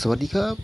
สวัสดีครับ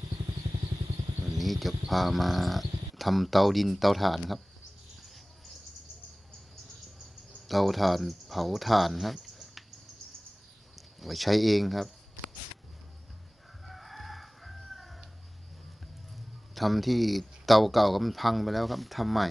วันนี้จะพามาทำเตาดินเตาถ่านครับ เตาถ่านเผาถ่านครับ ไว้ใช้เองครับทำที่เตาเก่าก็มันพังไปแล้วครับทำใหม่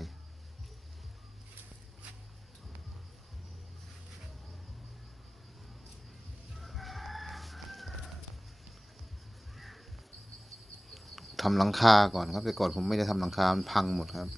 ทำหลังคาก่อนครับ แต่ก่อนผมไม่ได้ทำหลังคา มันพังหมดครับ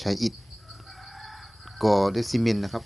ใช้อิฐก่อด้วยซีเมนต์นะครับ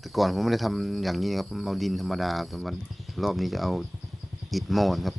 แต่ก่อนผมไม่ได้ทำอย่างนี้ครับเอาดินธรรมดาแต่วันรอบนี้จะเอาอิฐมอนครับ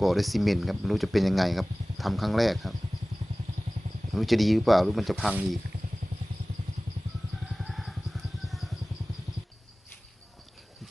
ก่อด้วยซีเมนต์ครับไม่รู้จะเป็นยังไงครับทำครั้งแรกครับไม่รู้จะดีหรือเปล่าหรือมันจะพังอีก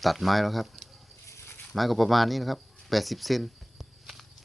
ตัดไม้แล้วครับ ไม้ก็ประมาณนี้นะครับแปดสิบเซน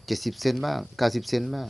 เจ็ดสิบเซนบ้างเก้าสิบเซนบ้าง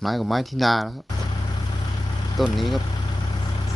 ไม้กับไม้ที่นานะครับ ต้นนี้ครับ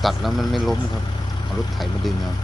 ตัดแล้วมันไม่ล้มครับ เอารถไถมาดึงเอา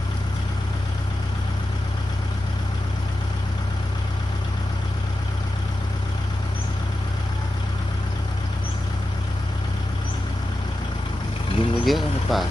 ยุงเยอะในป่า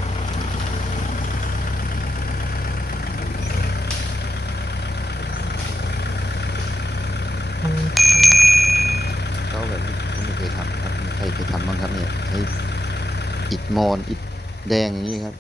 ก็แบบนี้ผมไม่เค ยทำครับใครเคยทำบ้างครับเนี่ยใช้อิฐมอนอิฐแดงอย่างนี้ครับ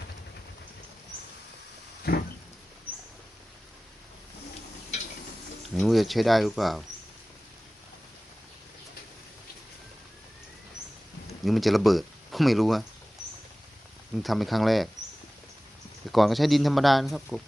ไม่รู้จะใช้ได้หรือเปล่าหรือมันจะระเบิดก็ไม่รู้อะเพิ่งทำเป็นครั้งแรก แต่ก่อนก็ใช้ดินธรรมดานะครับกบ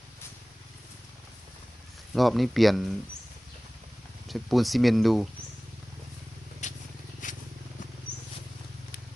รอบนี้เปลี่ยน ใช้ปูนซีเมนต์ดู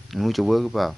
ไม่รู้จะเวิร์กหรือเปล่า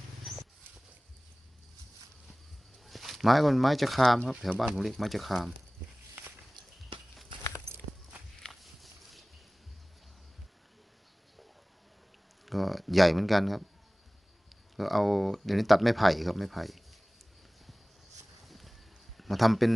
ไม้ก็เป็นไม้จะคามครับ แถวบ้านผมเรียกไม้จะคาม ก็ใหญ่เหมือนกันครับ ก็เอาเดี๋ยวนี้ตัดไม้ไผ่ครับไม้ไผ่ มาทำเป็น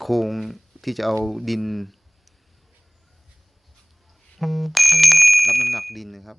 โครงที่จะเอาดิน รับน้ำหนักดินนะครับ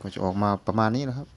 ก็จะออกมาประมาณนี้นะครับ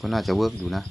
ก็น่าจะเวิร์กอยู่นะ